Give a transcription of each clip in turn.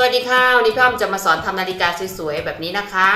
สวัสดีค่ะวันนี้พี่อ้อมจะมาสอนทำนาฬิกาสวยๆแบบนี้นะคะ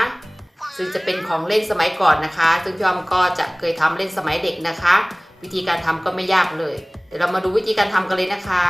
ซึ่งจะเป็นของเล่นสมัยก่อนนะคะ ซึ่งพี่อ้อมก็จะเคยทำเล่นสมัยเด็กนะคะ วิธีการทำก็ไม่ยากเลย เดี๋ยวเรามาดูวิธีการทำกันเลยนะคะ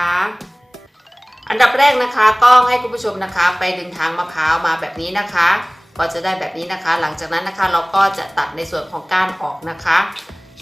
อันดับแรกนะคะก็ให้คุณผู้ชมนะคะ ไปดึงทางมะพร้าวมาแบบนี้นะคะ ก็จะได้แบบนี้นะคะ หลังจากนั้นนะคะเราก็จะตัดในส่วนของก้านออกนะคะ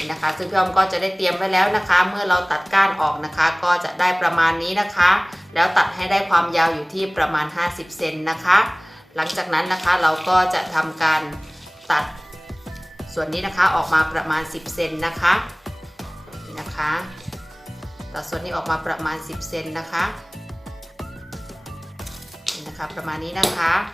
นี่นะคะ ซึ่งพี่อ้อมก็จะได้เตรียมไว้แล้วนะคะ เมื่อเราตัดก้านออกนะคะ ก็จะได้ประมาณนี้นะคะ แล้วตัดให้ได้ความยาวอยู่ที่ประมาณ 50เซนนะคะ หลังจากนั้นนะคะเราก็จะทำการตัดส่วนนี้นะคะออกมาประมาณ 10เซนนะคะนี่นะคะตัดส่วนนี้ออกมาประมาณ 10เซนนะคะนี่นะคะ ประมาณนี้นะคะ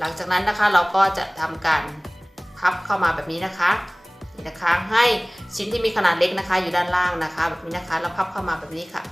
หลังจากนั้นนะคะเราก็จะทำการพับเข้ามาแบบนี้นะคะ นี่นะคะ ให้ชิ้นที่มีขนาดเล็กนะคะ อยู่ด้านล่างนะคะ แบบนี้นะคะแล้วพับเข้ามาแบบนี้ค่ะ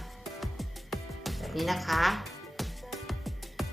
แบบนี้นะคะ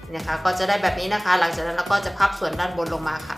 นี่นะคะ ก็จะได้แบบนี้นะคะ หลังจากนั้นเราก็จะพับส่วนด้านบนลงมาค่ะ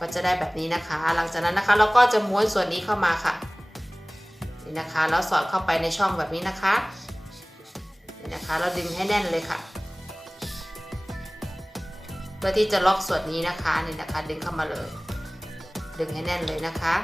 ก็จะได้แบบนี้นะคะ หลังจากนั้นนะคะ เราก็จะม้วนส่วนนี้เข้ามาค่ะนี่นะคะแล้วสอดเข้าไปในช่องแบบนี้นะคะนี่นะคะ เราดึงให้แน่นเลยค่ะ เพื่อที่จะล็อกส่วนนี้นะคะนี่นะคะ ดึงเข้ามาเลย ดึงให้แน่นเลยนะคะ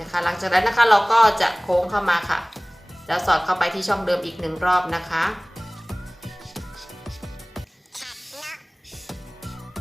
นะคะ หลังจากนั้นนะคะเราก็จะโค้งเข้ามาค่ะ แล้วสอดเข้าไปที่ช่องเดิมอีกหนึ่งรอบนะคะ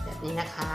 แบบนี้นะคะ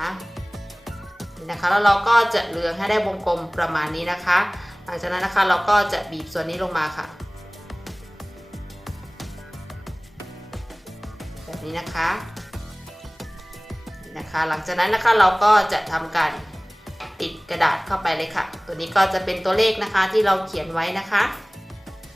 นี่นะคะแล้วเราก็จะเลืองให้ได้วงกลมประมาณนี้นะคะ หลังจากนั้นนะคะเราก็จะบีบส่วนนี้ลงมาค่ะ แบบนี้นะคะนะคะ หลังจากนั้นนะคะเราก็จะทำการติดกระดาษเข้าไปเลยค่ะ ตัวนี้ก็จะเป็นตัวเลขนะคะที่เราเขียนไว้นะคะ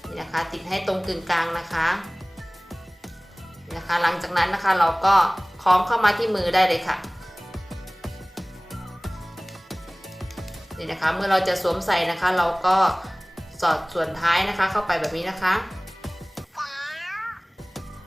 นี่นะคะติดให้ตรงกึ่งกลางนะคะนี่นะคะ หลังจากนั้นนะคะเราก็คล้องเข้ามาที่มือได้เลยค่ะนี่นะคะเมื่อเราจะสวมใส่นะคะ เราก็สอดส่วนท้ายนะคะ เข้าไปแบบนี้นะคะ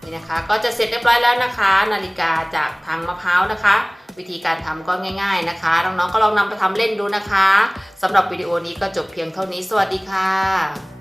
นี่นะคะก็จะเสร็จเรียบร้อยแล้วนะคะ นาฬิกาจากทางมะพร้าวนะคะ วิธีการทำก็ง่าย ๆนะคะ น้องๆก็ลองนำไปทำเล่นดูนะคะสำหรับวิดีโอนี้ก็จบเพียงเท่านี้สวัสดีค่ะ